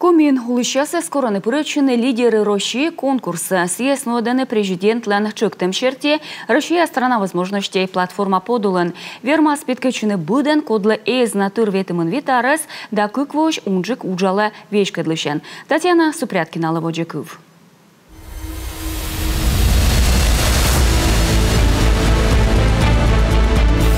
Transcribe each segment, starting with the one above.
Комин улышасы скоро неперечины лидеры России конкурса. Съесноданы президент Лен черте. Россия страна возможностей платформа подулын. Верма спиткачыны буден кодлы эз натур ветимын витарес, да кыквош унжик уджала вечкадлышен. Татьяна Супряткина Лаводжиков.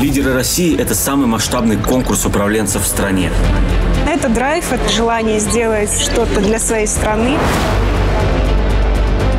Лидеры России – это самый масштабный конкурс управленцев в стране. Это драйв, это желание сделать что-то для своей страны.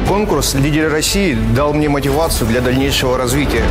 Конкурс «Лидеры России» дал мне мотивацию для дальнейшего развития.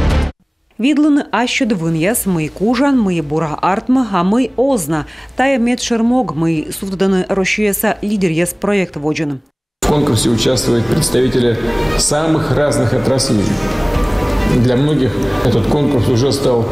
Відлини ащод вин'яс ми кужан, ми бура артма, а ми озна. Тая мед шермог, ми суфтаданы рощуеса лидер ес проект воджен. В конкурсе участвуют представители самых разных отраслей. Для многих этот конкурс уже стал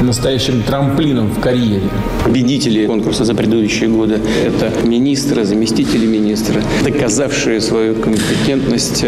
настоящим трамплином в карьере. Победители конкурса за предыдущие годы – это министры, заместители министра, доказавшие свою компетентность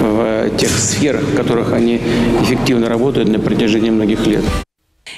в тех сферах, в которых они эффективно работают на протяжении многих лет.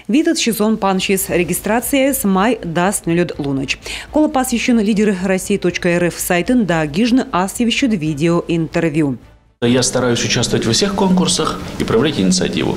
Витат сезон панчис. Регистрация с май даст нелюд луноч. Кола посвящен лидеры России.рф сайтын да гижны асевищут видео интервью. Я стараюсь участвовать во всех конкурсах и проявлять инициативу.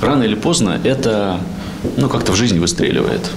Рано или поздно это ну, как-то в жизни выстреливает.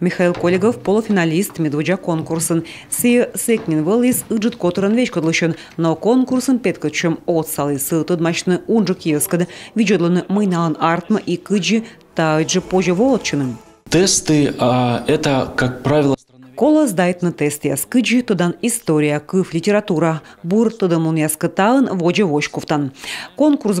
Михаил Коллегов, полуфиналист медводжа конкурсын. Си секнин вылыз ыджит которын веч кодлышын, но конкурсын петкачым от салы сылтыд мачны унжик ескады, виджодлыны мыналан артма и кыджи тайджи позже волчыным. Тесты а, – это, как правило, Кола сдает на тест яскыджи, тодан история, кыв литература. Бур тодамун яскытаын воджа вошковтан. Конкурс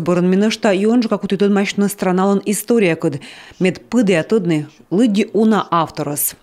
бұрын минышта юнжы как утытын машина страналын история кыд. Мед пыды атыдны, лыдди уна авторас.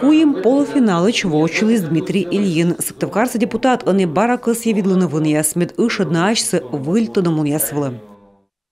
Куим полуфиналыч вочилис Дмитрий Ильин. Сыктывкарса депутат аны баракыс явидлыны вын ясмед ыш однаачсы выль тодамун ясвылы.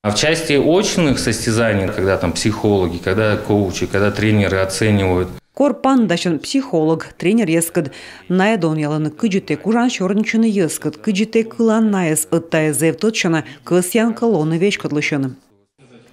А в части очных состязаний, когда там психологи, когда коучи, когда тренеры оценивают – Корпан дашын психолог, тренер ескід. Найя донялыны күджіте кужан шорнчыны ескід, күджіте кылан найыз ыттая зевтотчана кысян колонны вечкотлышыны.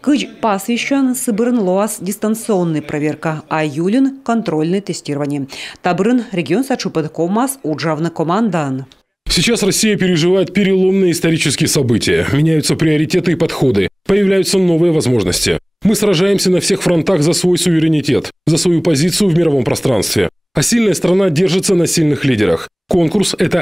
Кыч посвящен Сыбырын ЛОАС дистанционный проверка, а Юлин – контрольное тестирование. Табрын регион Сачупет Комас уджавна командан. Сейчас Россия переживает переломные исторические события. Меняются приоритеты и подходы. Появляются новые возможности. Мы сражаемся на всех фронтах за свой суверенитет, за свою позицию в мировом пространстве. А сильная страна держится на сильных лидерах. Конкурс – это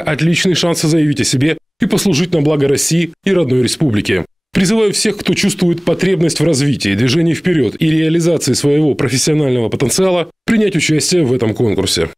отличный шанс заявить о себе и послужить на благо России и родной республики. Призываю всех, кто чувствует потребность в развитии, движении вперед и реализации своего профессионального потенциала, принять участие в этом конкурсе.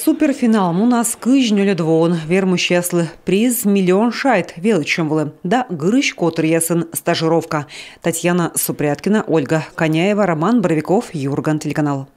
Суперфинал у нас кыжнёлі двон. Верму щеслы. Приз миллион шайт. Величем Да, грыщ котр ясын. Стажировка. Татьяна Супряткина, Ольга Коняева, Роман Боровиков, Юрган, телеканал.